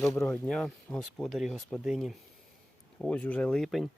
Доброго дня, господарі, господині. Ось уже липень.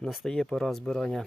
Настає пора збирання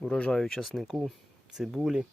урожаю часнику, цибулі.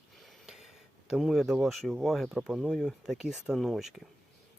Тому я до вашої уваги пропоную такі станочки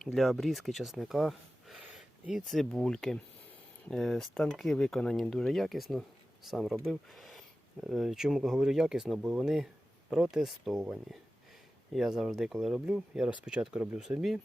для обрізки часника і цибульки. Е, Станки виконані дуже якісно, сам робив. Е, Чому говорю якісно, бо вони протестовані. Я завжди, коли роблю, я спочатку роблю собі,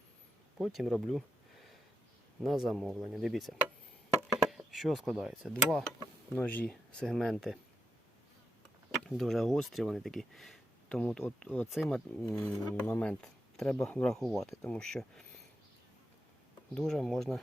потім роблю на замовлення. Дивіться, що складається? Два ножі, сегменти дуже гострі, вони такі. Тому оцей момент треба врахувати, тому що дуже можна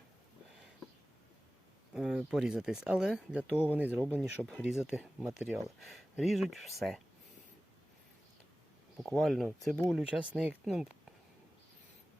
е, порізатись. Але для того вони зроблені, щоб різати матеріали. Ріжуть все. Буквально цибулю, часник, ну,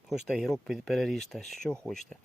хочете гірок переріжте, що хочете.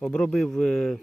Обробив, е,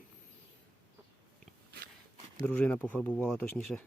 дружина пофарбувала точніше,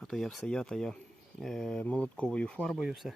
а то я все я, та я е, молотковою фарбою все.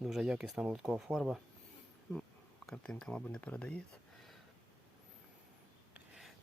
Дуже якісна молоткова фарба. Ну, картинка, мабуть, не передається.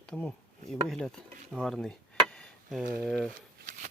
Тому і вигляд гарний. Е,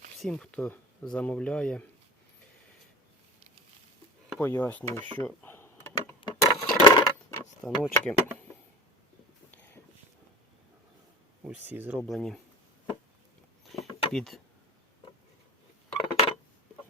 всім, хто замовляє, пояснюю, що станочки усі зроблені під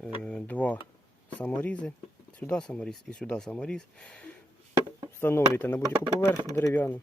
е, два саморізи. Сюди саморіз і сюди саморіз. Встановлюєте на будь-яку поверхню дерев'яну,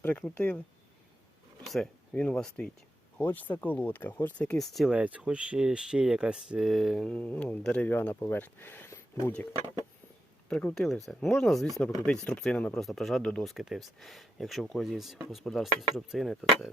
прикрутили. Все, він у вас стоїть. Хоч це колодка, хоч це якийсь стілець, хоч ще- якась е, ну, дерев'яна поверхня. Будь-яка. Прикрутили все. Можна, звісно, прикрутити струбцинами, просто прижати до доски та все. Якщо в когось є в струбцини, то це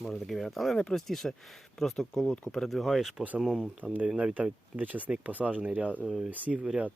можна такий варіант. Але найпростіше, просто колодку передвигаєш по самому, там, де, навіть там, де часник посаджений, ряд, е, сів ряд.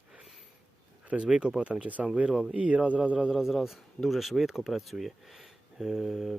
Хтось викопав там чи сам вирвав. І раз, раз, раз, раз, раз. Дуже швидко працює. Е,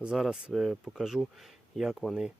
зараз е, покажу, як вони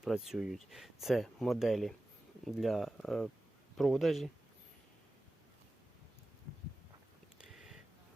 працюють. Це моделі для продажі.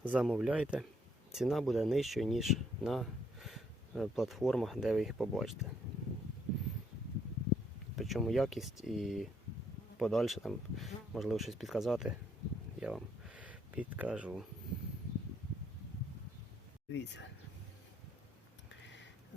Замовляйте. Ціна буде нижчою, ніж на е, платформах, де ви їх побачите. Причому якість і подальше там, можливо, щось підказати, я вам підкажу. Дивіться.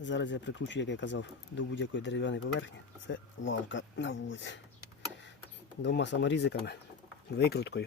Зараз я прикручу, як я казав, до будь-якої дерев'яної поверхні. Це лавка на вулиці. Дома саморізиками, викруткою.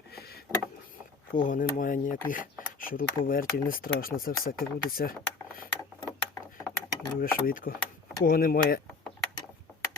Кого немає ніяких шуруповертів, не страшно, це все крутиться дуже швидко. Кого немає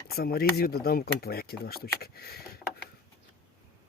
саморізів, додам в комплекті два штучки.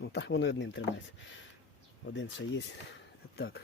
Ну так воно одним тримається. Один ще є. Так.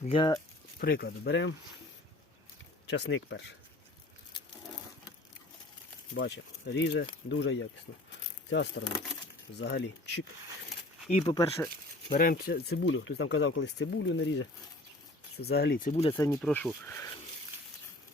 Для прикладу беремо часник перший. Бачимо, ріже дуже якісно. Ця сторона взагалі чик. І, по-перше, беремо цибулю. Хтось там казав, колись цибулю не ріже. Це взагалі цибуля це ні про що.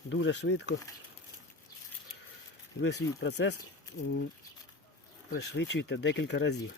Дуже швидко. Ви свій процес пришвидшуєте декілька разів.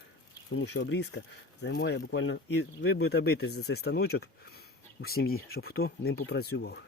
Тому що обрізка займає буквально. І ви будете битись за цей станочок у сім'ї, щоб хто ним попрацював.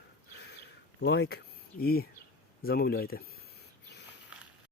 Лайк і замовляйте.